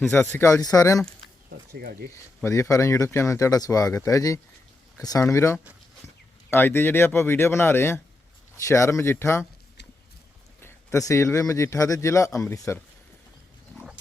ਜੀ ਸਤਿ ਸ਼੍ਰੀ ਅਕਾਲ ਜੀ ਸਾਰਿਆਂ ਨੂੰ। ਸਤਿ ਸ਼੍ਰੀ ਅਕਾਲ ਜੀ। ਵਧੀਆ ਫਾਰਮ YouTube ਚੈਨਲ 'ਤੇ ਤੁਹਾਡਾ ਸਵਾਗਤ ਹੈ ਜੀ। ਕਿਸਾਨ ਵੀਰੋ ਅੱਜ ਦੀ ਜਿਹੜੀ ਆਪਾਂ ਵੀਡੀਓ ਬਣਾ ਰਹੇ ਹਾਂ ਸ਼ਹਿਰ ਮਜੀਠਾ ਤਹਿਸੀਲ ਵੀ ਮਜੀਠਾ ਤੇ ਜ਼ਿਲ੍ਹਾ ਅੰਮ੍ਰਿਤਸਰ।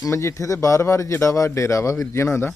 ਮਜੀਠੇ ਦੇ ਬਾਰ-ਬਾਰ ਜਿਹੜਾ ਵਾ ਡੇਰਾ ਵਾ ਵੀਰ ਜੀ ਉਹਨਾਂ ਦਾ।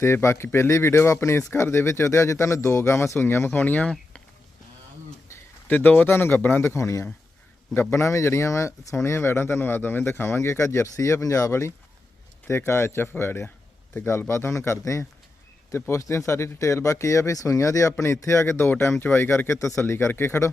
ਤੇ ਬਾਕੀ ਪਹਿਲੀ ਵੀਡੀਓ ਆਪਣੀ ਇਸ ਘਰ ਦੇ ਵਿੱਚ ਉਹਦੇ ਅੱਜ ਤੁਹਾਨੂੰ ਦੋ ਗਾਵਾਂ ਸੂਈਆਂ ਵਿਖਾਉਣੀਆਂ ਵਾ। ਤੇ ਦੋ ਤੁਹਾਨੂੰ ਗੱਬਣਾ ਦਿਖਾਉਣੀਆਂ ਵਾ। ਗੱਬਣਾ ਵੀ ਜਿਹੜੀਆਂ ਵਾ ਸੋਹਣੀਆਂ ਵੈੜਾਂ ਤੁਹਾਨੂੰ ਆ ਦੋਵੇਂ ਦਿਖਾਵਾਂਗੇ। ਇੱਕ ਜਰਸੀ ਆ ਪੰਜਾਬ ਵਾਲੀ ਤੇ ਇੱਕ ਐਚਐਫ ਵੈੜ ਆ। ਤੇ ਗੱਲਬਾਤ ਹੁਣ ਕਰਦੇ ਆ। ਤੇ ਪੁੱਛਦੇ ਆ ਸਾਰੀ ਡਿਟੇਲ ਬਾਕੀ ਇਹ ਆ ਵੀ ਸੂਈਆਂ ਦੀ ਆਪਣੀ ਇੱਥੇ ਆ ਕੇ ਦੋ ਟਾਈਮ ਚਵਾਈ ਕਰਕੇ ਤਸੱਲੀ ਕਰਕੇ ਖੜੋ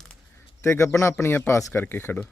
ਤੇ ਗੱਬਣਾ ਆਪਣੀਆਂ ਪਾਸ ਕਰਕੇ ਖੜੋ।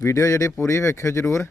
ਵੀਡੀਓ ਜਿਹੜੀ ਪੂਰੀ ਵੇਖਿਓ ਜਰੂਰ।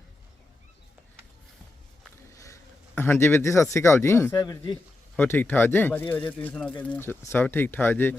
ਹਾਂਜੀ ਵੀਰ ਜੀ ਸਤਿ ਸ਼੍ਰੀ ਅਕਾਲ ਜੀ। ਸਰ ਵੀਰ ਜੀ। ਹੋ ਠੀਕ ਠਾਕ ਜੀ? ਵਧੀਆ ਵਧੀਆ। ਤੁਸੀਂ ਸੁਣਾਓ ਕਿਵੇਂ ਹੋ ਸਭ ਠੀਕ ਠਾਕ ਜੀ।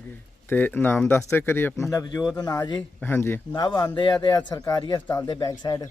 ਤੇ ਨਾਮ ਦੱਸ ਤੇ ਕਰੀ ਆਪਣਾ। ਨਵਜੋਤ ਨਾ ਜੀ। ਹਾਂਜੀ। ਨਵ ਆਂਦੇ ਆ ਤੇ ਆ ਸਰਕਾਰੀ ਹਸਪਤਾਲ ਦੇ ਬੈਕ ਸਾਈਡ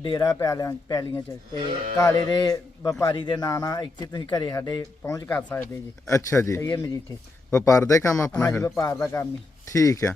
ਡੇਰਾ ਪੈਲਿਆਂ ਪੈਲੀਆਂ ਚ। ਤੇ ਕਾਲੇ ਦੇ ਵਪਾਰੀ ਦੇ ਨਾਂ ਨਾਲ ਇੱਥੇ ਤੁਸੀਂ ਘਰੇ ਸਾਡੇ ਪਹੁੰਚ ਕਰ ਸਕਦੇ ਜੀ। ਅੱਛਾ ਜੀ। ਇਹ ਮਜੀਠੇ ਵਪਾਰ ਦਾ ਕੰਮ ਆਪਣਾ ਹਾਂਜੀ ਫਿਰ। ਵਪਾਰ ਦਾ ਕੰਮ ਹੀ। ਠੀਕ ਆ।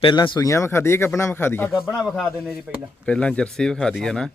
ਪਹਿਲਾਂ ਸੂਈਆਂ ਵਿਖਾ ਦਈਏ ਕੱਪਣਾ ਵਿਖਾ ਆ ਦਈਏ ਗੱਬਣਾ ਵਿਖਾ ਦਿੰਦੇ ਜੀ ਪਹਿਲਾਂ। ਪਹਿਲਾਂ ਜਰਸੀ ਵਿਖਾ ਦਈਏ ਨਾ।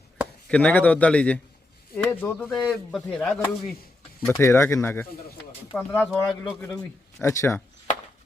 ਕਿੰਨੇ ਕ ਦੁੱਧ ਵਾਲੀ ਜੇ? ਇਹ ਦੁੱਧ ਤੇ ਬਥੇਰਾ ਕਰੂਗੀ। ਬਥੇਰਾ ਕਿੰਨਾ ਕ? 15 16 ਕਿਲੋ ਕਰੂਗੀ। ਅੱਛਾ।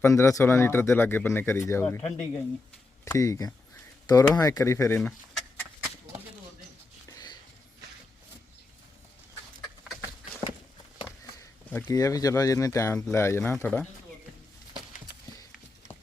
15 16 ਲੀਟਰ ਦੇ ਲਾਗੇ ਬੰਨੇ ਕਰੀ ਜਾਊਗੀ। ਠੰਡੀ ਗਈ। ਠੀਕ ਹੈ। ਤੋਰੋ ਹਾਂ ਇੱਕ ਵਾਰੀ ਫਿਰ ਇਹਨਾਂ। ਬਾਕੀ ਇਹ ਵੀ ਚਲੋ ਜਿਹਨੇ ਟਾਈਮ ਲੈ ਜਾਣਾ ਥੋੜਾ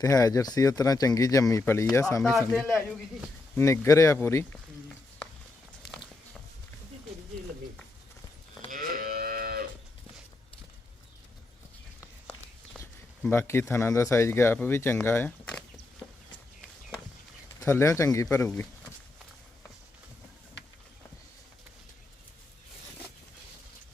ਤੇ ਹੈ ਜਰਸੀ ਉਹ ਤਰ੍ਹਾਂ ਚੰਗੀ ਜੰਮੀ ਪਲੀ ਆ ਸਾਮੀ ਜੀ। ਨਿੱਗਰ ਆ ਪੂਰੀ। ਬਾਕੀ ਥਣਾ ਦਾ ਸਾਈਜ਼ ਗੈਪ ਵੀ ਚੰਗਾ ਆ। ਥੱਲੇੋਂ ਚੰਗੀ ਭਰੂਗੀ।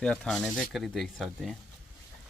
ਤੇ ਆ ਥਾਣੇ ਦੇ ਕਰੀ ਦੇਖ ਸਕਦੇ ਆ।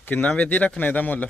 ਕਿੰਨਾ ਵੇਦੀ ਰੱਖਣਾ ਇਹਦਾ ਮੁੱਲ?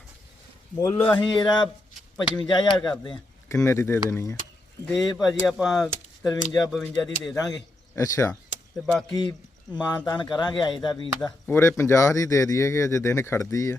ਮੁੱਲ ਅਸੀਂ ਇਹਦਾ 55000 ਕਰਦੇ ਆ। ਕਿੰਨੇ ਦੀ ਦੇ ਦੇਣੀ ਆ? ਦੇ ਭਾਜੀ ਆਪਾਂ 53 52 ਦੀ ਦੇ ਦਾਂਗੇ। ਅੱਛਾ। ਤੇ ਬਾਕੀ ਮਾਨ ਤਾਨ ਕਰਾਂਗੇ ਆਏ ਦਾ ਵੀਰ ਦਾ। ਪੂਰੇ 50 ਦੀ ਦੇ ਦਈਏ ਕਿ ਅਜੇ ਦਿਨ ਖੜਦੀ ਆ।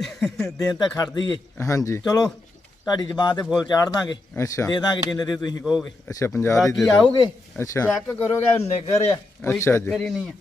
ਦਿਨ ਤਾਂ ਖੜਦੀ ਏ ਹਾਂਜੀ। ਚਲੋ ਤੁਹਾਡੀ ਜ਼ਬਾਨ ਤੇ ਫੁੱਲ ਚਾੜ ਦਾਂਗੇ। ਅੱਛਾ। ਦੇ ਦਾਂਗੇ ਜਿੰਨੇ ਦੀ ਤੁਸੀਂ ਕਹੋਗੇ। ਅੱਛਾ 50 ਦੀ ਬਾਕੀ ਦੇ ਦਿਓ। ਆਓਗੇ ਅੱਛਾ। ਚੈੱਕ ਕਰੋਗੇ ਨਿਗਰ ਆ। ਕੋਈ ਅੱਛਾ ਜੀ। ਚੱਕਰ ਹੀ ਨਹੀਂ ਆ।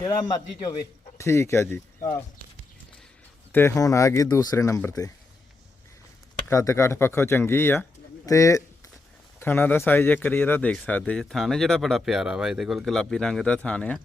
ਜਿਹੜਾ ਮਰਜ਼ੀ ਚ ਹੋਵੇ ਠੀਕ ਹੈ ਜੀ। ਆਹ। ਤੇ ਹੁਣ ਆ ਗਈ ਦੂਸਰੇ ਨੰਬਰ ਤੇ। ਕੱਦ ਕਾਠ ਪੱਖੋਂ ਚੰਗੀ ਆ। ਤੇ ਥਾਣਾ ਦਾ ਸਾਈਜ਼ ਇੱਕ ਵਾਰੀ ਇਹਦਾ ਦੇਖ ਸਕਦੇ ਜੀ। ਥਾਣਾ ਜਿਹੜਾ ਬੜਾ ਪਿਆਰਾ ਵਾ ਇਹਦੇ ਕੋਲ ਗੁਲਾਬੀ ਰੰਗ ਦਾ ਥਾਣਾ ਆ।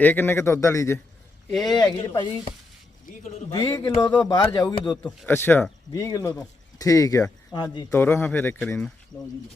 ਇਹ ਕਿੰਨੇ ਕ ਦੁੱਧ ਵਾਲੀ ਜੇ? ਇਹ ਹੈਗੀ ਜੀ ਭਾਜੀ 20 ਕਿਲੋ ਤੋਂ ਬਾਹਰ ਜਾਊਗੀ। ਦੁੱਧ ਤੋਂ। ਅੱਛਾ। 20 ਕਿਲੋ ਤੋਂ। ਠੀਕ ਆ। ਹਾਂਜੀ। ਤੋਰੋ ਹਾਂ ਫਿਰ ਇੱਕ ਇਹਨੂੰ ਲਓ ਜੀ।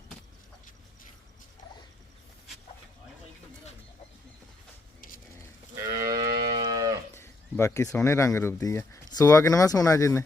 ਬਾਕੀ ਸੋਹਣੇ ਰੰਗ ਰੂਪ ਦੀ ਆ। ਸੂਆ ਕਿਨਵਾ ਸੋਨਾ ਜਿੰਨੇ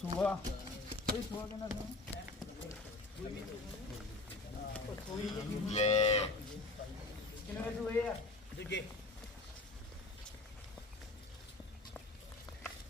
ਸੁਆ। ਕੋਈ ਸੁਆ ਕਿੰਨਾ ਕਿੰਨੇ ਸੂਏ ਆ? ਦੂਜੇ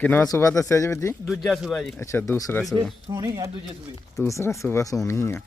ਕਿਨਵਾ ਸੂਆ ਦੱਸਿਆ ਜੀ ਵੀਰ ਜੀ? ਦੂਜਾ ਸੂਆ ਜੀ। ਅੱਛਾ ਦੂਸਰਾ ਸੂਆ ਸੋਹਣੀ ਆ ਦੂਜੇ ਸੂਏ ਦੂਸਰਾ ਸੂਆ ਸੋਹਣੀ ਆ।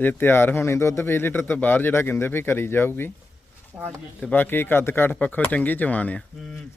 ਇਹ ਤਿਆਰ ਹੋਣੀ ਦੁੱਧ 20 ਲੀਟਰ ਤੋਂ ਬਾਹਰ ਜਿਹੜਾ ਕਹਿੰਦੇ ਵੀ ਕਰੀ ਜਾਊਗੀ। ਹਾਂਜੀ ਤੇ ਬਾਕੀ ਕੱਦ ਕਾਠ ਪੱਖੋਂ ਚੰਗੀ ਜਵਾਨ ਆ। ਹੂੰ।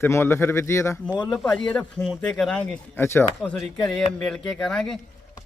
ਤੇ ਮੁੱਲ ਫਿਰ ਵੀਰ ਜੀ ਇਹਦਾ? ਮੁੱਲ ਭਾਜੀ ਇਹਦਾ ਫੋਨ ਤੇ ਕਰਾਂਗੇ। ਅੱਛਾ। ਉਹ ਸੋਰੀ ਘਰੇ ਮਿਲ ਕੇ ਕਰਾਂਗੇ।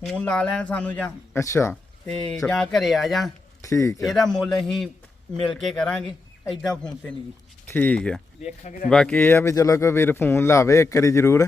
ਫੋਨ ਲਾ ਲੈਣ ਸਾਨੂੰ ਜਾਂ। ਅੱਛਾ। ਤੇ। ਜਾਂ ਘਰੇ ਆ ਜਾਣ ਠੀਕ ਹੈ। ਇਹਦਾ ਮੁੱਲ ਅਸੀਂ ਮਿਲ ਕੇ ਕਰਾਂਗੇ ਐਦਾਂ ਫੋਨ ਤੇ ਨਹੀਂ ਜੀ। ਠੀਕ ਹੈ। ਵੇਖਾਂਗੇ ਤਾਂ- ਬਾਕੀ ਇਹ ਆ ਵੀ ਚਲੋ ਕੋਈ ਵੀਰ ਫੋਨ ਲਾਵੇ ਇੱਕ ਵਾਰੀ ਜ਼ਰੂਰ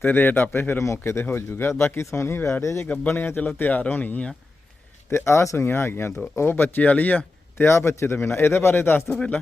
ਤੇ ਰੇਟ ਆਪੇ ਫਿਰ ਮੌਕੇ ਤੇ ਹੋ ਜਾਊਗਾ। ਬਾਕੀ ਸੋਹਣੀ ਵੈੜ ਹੈ ਜੇ ਗੱਬਣੇ ਆ ਚਲੋ ਤਿਆਰ ਹੋਣੀ ਆ। ਤੇ ਆਹ ਸੂਈਆਂ ਆ ਗਈਆਂ ਦੋ ਉਹ ਬੱਚੇ ਵਾਲੀ ਆ ਤੇ ਆਹ ਬੱਚੇ ਤੋਂ ਬਿਨਾ। ਇਹਦੇ ਬਾਰੇ ਦੱਸ ਦੋ ਪਹਿਲਾਂ।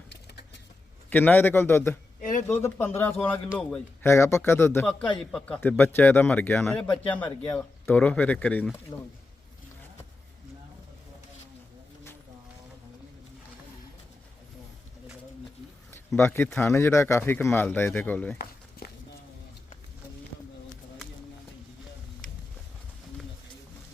ਕਿੰਨਾ ਇਹਦੇ ਕੋਲ ਦੁੱਧ? ਇਹਦੇ ਦੁੱਧ 15 16 ਕਿਲੋ ਹੋਊਗਾ ਜੀ। ਹੈਗਾ ਪੱਕਾ ਦੁੱਧ? ਪੱਕਾ ਜੀ ਪੱਕਾ। ਤੇ ਬੱਚਾ ਇਹਦਾ ਮਰ ਗਿਆ ਨਾ? ਇਹਦੇ ਬੱਚਾ ਮਰ ਗਿਆ ਵਾ। ਤੋਰੋ ਫਿਰ ਇੱਕ ਵਾਰੀ ਨੂੰ ਲਓ ਜੀ। ਬਾਕੀ ਥਣ ਜਿਹੜਾ ਕਾਫੀ ਕਮਾਲ ਦਾ ਇਹਦੇ ਕੋਲ ਵੀ।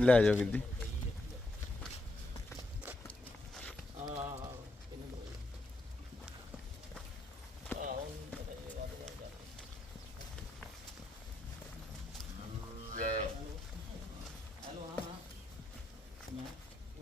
ਲੈ ਜਾਓ ਵੀਰ ਜੀ।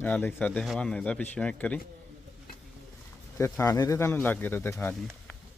ਆ ਦੇਖ ਸਕਦੇ ਹਵਾਨੇ ਦਾ ਪਿੱਛੋਂ ਇੱਕ ਵਾਰੀ। ਤੇ ਥਾਣੇ ਤੇ ਤੁਹਾਨੂੰ ਲਾਗੇ ਤੋਂ ਦਿਖਾ ਦੀ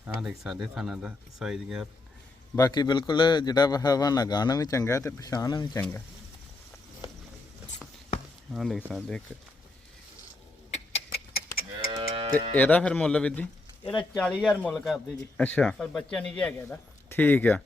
ਆਹ ਦੇਖ ਸਕਦੇ ਥਾਣਾ ਦਾ ਸਾਈਜ਼ ਗੈਪ ਬਾਕੀ ਬਿਲਕੁਲ ਜਿਹੜਾ ਹਵਾਨਾ ਗਾਣਾ ਵੀ ਚੰਗਾ ਤੇ ਪਛਾਣ ਵੀ ਚੰਗਾ। ਆਹ ਦੇਖ ਸਕਦੇ ਇੱਕ। ਤੇ ਇਹਦਾ ਫਿਰ ਮੁੱਲ ਵਿਧੀ ਇਹਦਾ 40000 ਮੁੱਲ ਕਰਦੇ ਜੀ। ਅੱਛਾ। ਪਰ ਬੱਚਾ ਨਹੀਂ ਜੀ ਹੈਗਾ ਇਹਦਾ। ਠੀਕ ਆ।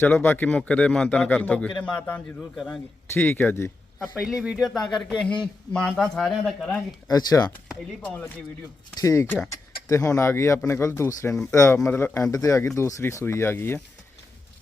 ਚਲੋ ਬਾਕੀ ਮੌਕੇ ਤੇ ਮਾਨਤਨ ਕਰ ਦੋਗੇ। ਮੌਕੇ ਤੇ ਮਾਤਾ ਨੂੰ ਜ਼ਰੂਰ ਕਰਾਂਗੇ। ਠੀਕ ਆ ਜੀ। ਆ ਪਹਿਲੀ ਵੀਡੀਓ ਤਾਂ ਕਰਕੇ ਅਸੀਂ ਮਾਨਤਾ ਸਾਰਿਆਂ ਦਾ ਕਰਾਂਗੇ। ਅੱਛਾ। ਪਹਿਲੀ ਪਾਉਣ ਲੱਗੇ ਵੀਡੀਓ ਠੀਕ ਆ। ਤੇ ਹੁਣ ਆ ਗਈ ਆਪਣੇ ਕੋਲ ਦੂਸਰੇ ਨੰਬ- ਮਤਲਬ ਐਂਡ ਤੇ ਆ ਗਈ ਦੂਸਰੀ ਸੂਈ ਆ ਗਈ ਆ।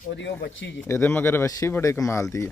ਉਹਦੀ ਉਹ ਬੱਚੀ ਜੀ। ਇਹਦੇ ਮਗਰ ਵੱਛੀ ਬੜੇ ਕਮਾਲ ਦੀ ਆ।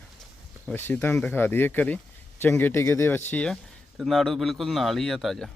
ਵੱਛੀ ਤੁਹਾਨੂੰ ਦਿਖਾ ਦਈਏ ਕਰੀ ਚੰਗੇ ਟਿਕੇ ਦੀ ਵੱਛੀ ਆ। ਤੇ ਨਾੜੂ ਬਿਲਕੁਲ ਨਾਲ ਹੀ ਆ ਤਾਜਾ।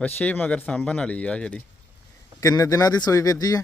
ਵੱਛੀ ਮਗਰ ਸਾਂਭਣ ਵਾਲੀ ਆ ਜਿਹੜੀ। ਕਿੰਨੇ ਦਿਨਾਂ ਦੀ ਸੂਈ ਵੀਰ ਜੀ ਆ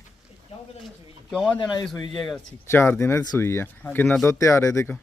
ਚੌਵਾਂ ਦਿਨਾਂ ਦੀ ਸੂਈ। ਜੇਗਾ ਸੀ। 4 ਦਿਨਾਂ ਦੀ ਸੂਈ ਆ। ਕਿੰਨਾ ਦੁੱਧ ਤਿਆਰ ਇਹਦੇ ਕੋ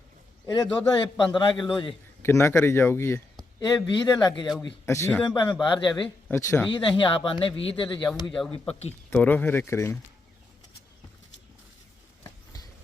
ਇਹਦੇ ਦੁੱਧ ਇਹ 15 ਕਿਲੋ ਜੀ। ਕਿੰਨਾ ਕਰੀ ਜਾਊਗੀ ਇਹ? ਇਹ 20 ਦੇ ਲੱਗ ਜਾਊਗੀ। ਅੱਛਾ। 20 ਤੋਂ ਭਾਵੇਂ ਬਾਹਰ ਜਾਵੇ। ਅੱਛਾ। 20 ਤਾਂ ਅਸੀਂ ਆਪ ਆਨੇ 20 ਤੇ ਤੇ ਜਾਊਗੀ ਜਾਊਗੀ ਪੱਕੀ। ਤੋਰੋ ਫਿਰ ਇੱਕ ਰੀ ਨੂੰ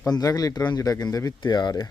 15 ਕੁ ਲੀਟਰ ਹੁਣ ਜਿਹੜਾ ਕਹਿੰਦੇ ਵੀ ਤਿਆਰ ਆ।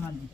ਹਾਂਜੀ।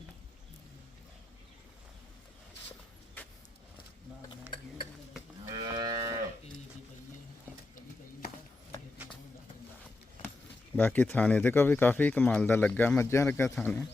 ਬਾਕੀ ਥਾਣੇ ਤੇ ਕੋ ਵੀ ਕਾਫੀ ਕਮਾਲ ਦਾ ਲੱਗਾ ਮੱਝਾਂ ਲੱਗਾ ਥਾਣੇ।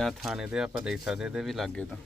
ਯਾ ਥਾਣੇ ਤੇ ਆਪਾਂ ਦੇਖ ਸਕਦੇ ਇਹਦੇ ਵੀ ਲੱਗੇ ਤਾਂ।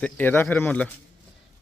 ਤੇ ਇਹਦਾ ਫਿਰ ਮੁੱਲ?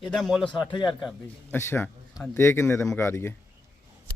ਇਹਦਾ ਮੁੱਲ 60000 ਕਰਦੇ ਜੀ। ਅੱਛਾ। ਹਾਂਜੀ। ਤੇ ਇਹ ਕਿੰਨੇ ਦੇ ਮੁਕਾ ਦਈਏ?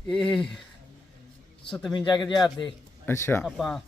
ਇਹ 57000 ਦੇ। ਅੱਛਾ। ਆਪਾਂ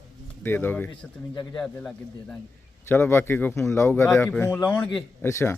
ਦੇ ਦੋਗੇ। 57000 ਦੇ ਲਾਗੇ ਦੇ ਦਾਂਗੇ। ਚਲੋ ਬਾਕੀ ਕੋ ਫੋਨ ਲਾਊਗਾ ਤੇ ਬਾਕੀ ਆਪੇ। ਫੋਨ ਲਾਉਣਗੇ। ਅੱਛਾ।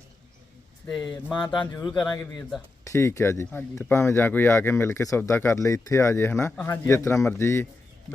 ਤੇ ਮਾਂ ਤਾਂ ਜ਼ਰੂਰ ਕਰਾਂਗੇ ਵੀਰ ਦਾ। ਠੀਕ ਹੈ ਜੀ। ਹਾਂਜੀ। ਤੇ ਭਾਵੇਂ ਜਾਂ ਕੋਈ ਆ ਕੇ ਮਿਲ ਕੇ ਸੌਦਾ ਕਰ ਲੇ ਇੱਥੇ ਆ ਜੇ ਹਨਾ? ਹਾਂਜੀ, ਜਿਸ ਤਰ੍ਹਾਂ ਮਰਜ਼ੀ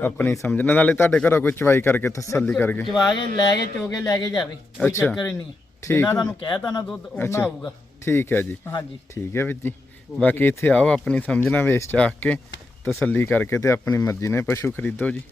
ਆਪਣੀ ਸਮਝਣ ਨਾਲੇ। ਤੁਹਾਡੇ ਘਰੋਂ ਕੋਈ ਚਵਾਈ ਕਰਕੇ ਤਸੱਲੀ ਕਰਕੇ। ਚਵਾ ਕੇ ਲੈ ਕੇ ਚੋਗੇ ਲੈ ਕੇ ਜਾਵੇ ਕੋਈ ਅੱਛਾ। ਚੱਕਰ ਹੀ ਨਹੀਂ ਠੀਕ। ਹੈ। ਤੁਹਾਨੂੰ ਕਹਿਤਾ ਨਾ ਦੁੱਧ ਉਹਨਾਂ ਅੱਛਾ। ਆਊਗਾ। ਠੀਕ ਹੈ ਜੀ। ਹਾਂਜੀ। ਠੀਕ ਹੈ ਵੀਰ ਜੀ। ਬਾਕੀ ਇੱਥੇ ਆਓ ਆਪਣੀ ਸਮਝਣਾ ਵੇਚ ਚਾਹ ਕੇ ਤਸੱਲੀ ਕਰਕੇ ਤੇ ਆਪਣੀ ਮਰਜ਼ੀ ਨਾਲ ਪਸ਼ੂ ਖਰੀਦੋ ਜੀ।